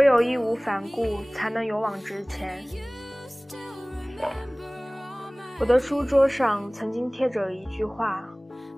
唯有义无反顾，才能勇往直前。我的书桌上曾经贴着一句话：“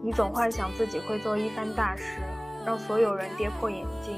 你总幻想自己会做一番大事，让所有人跌破眼镜。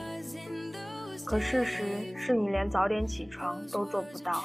可事实是你连早点起床都做不到。”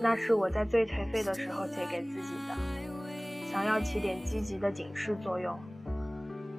那是我在最颓废的时候写给自己的，想要起点积极的警示作用。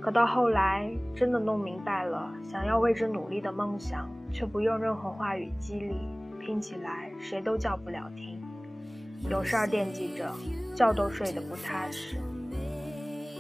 可到后来真的弄明白了，想要为之努力的梦想，却不用任何话语激励，拼起来谁都叫不了停。有事儿惦记着，觉都睡得不踏实。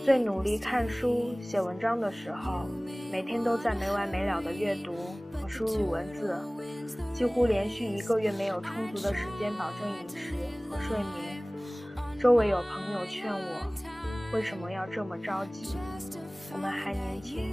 最努力看书、写文章的时候，每天都在没完没了的阅读和输入文字，几乎连续一个月没有充足的时间保证饮食和睡眠。周围有朋友劝我，为什么要这么着急？我们还年轻。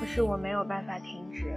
可是我没有办法停止。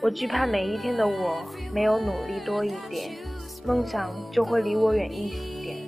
我惧怕每一天的我没有努力多一点，梦想就会离我远一点。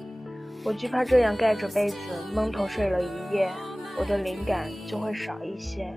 我惧怕这样盖着被子蒙头睡了一夜，我的灵感就会少一些。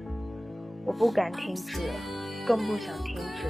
我不敢停止，更不想停止，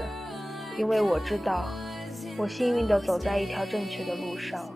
因为我知道，我幸运地走在一条正确的路上。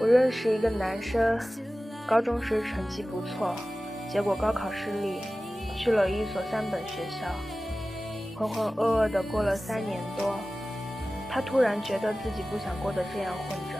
我认识一个男生，高中时成绩不错，结果高考失利，去了一所三本学校，浑浑噩噩的过了三年多。他突然觉得自己不想过得这样混着，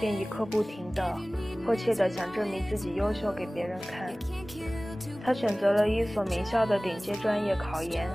便一刻不停的、迫切的想证明自己优秀给别人看。他选择了一所名校的顶尖专业考研，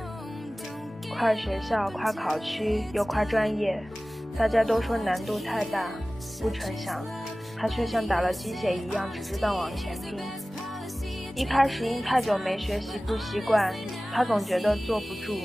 跨学校、跨考区又跨专业，大家都说难度太大，不成想他却像打了鸡血一样，只知道往前拼。一开始因太久没学习不习惯，他总觉得坐不住，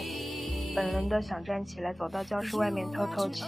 本能的想站起来走到教室外面透透气。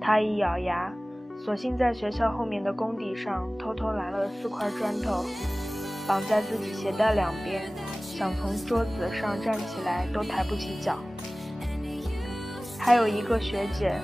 他一咬牙，索性在学校后面的工地上偷偷拿了四块砖头，绑在自己鞋带两边，想从桌子上站起来都抬不起脚。还有一个学姐，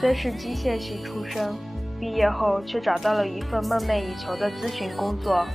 虽是机械系出身，毕业后却找到了一份梦寐以求的咨询工作。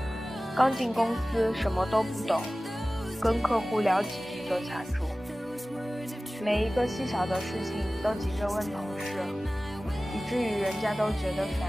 刚进公司什么都不懂，跟客户聊几句就卡住，每一个细小的事情都急着问同事，以至于人家都觉得烦，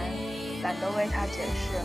懒得为他解释。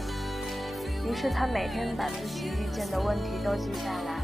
于是他每天把自己遇见的问题都记下来，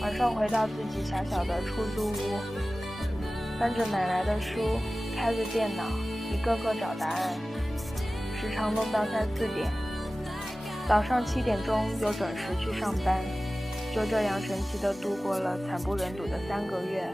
晚上回到自己小小的出租屋，翻着买来的书，开着电脑，一个个找答案，时常弄到三四点。早上七点钟又准时去上班，就这样神奇的度过了惨不忍睹的三个月。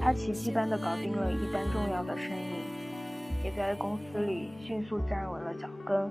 他奇迹般的搞定了一单重要的生意，也在公司里迅速站稳了脚跟。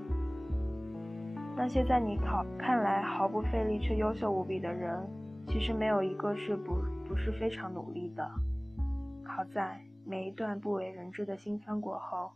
那些在你考看来毫不费力却优秀无比的人，其实没有一个是不不是非常努力的。好在每一段不为人知的辛酸过后，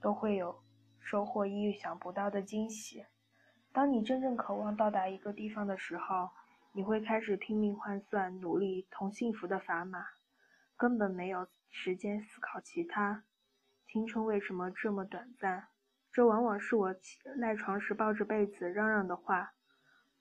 都会有收获意想不到的惊喜。当你真正渴望到达一个地方的时候，你会开始拼命换算努力同幸福的砝码，根本没有时间思考其他。青春为什么这么短暂？这往往是我起赖床时抱着被子嚷嚷的话，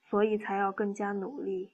所以才要更加努力，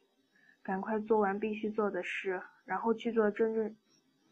赶快做完必须做的事，然后去做真正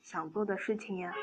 想做的事情呀。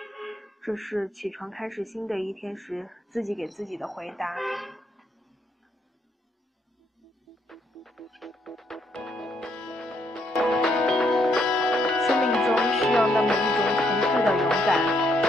这是起床开始新的一天时自己给自己的回答。生命中需要那么一种纯粹的勇敢，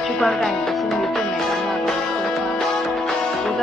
去灌溉你心里最美的那朵玫瑰花。不断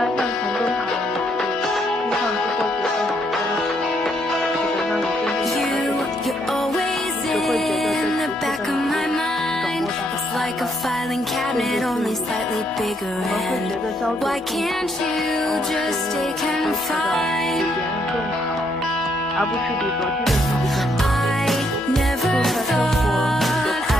like a filing cabinet, only slightly bigger. And why can't you just stay confined?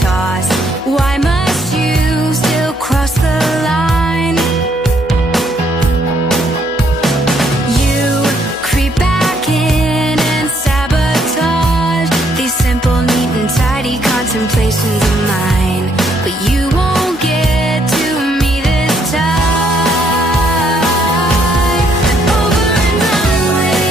time.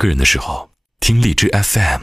个人的时候听荔枝 fm